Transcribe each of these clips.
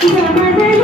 今天我们。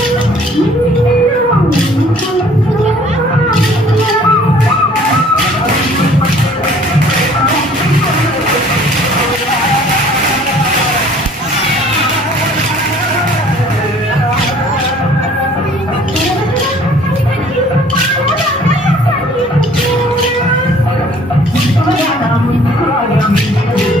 I'm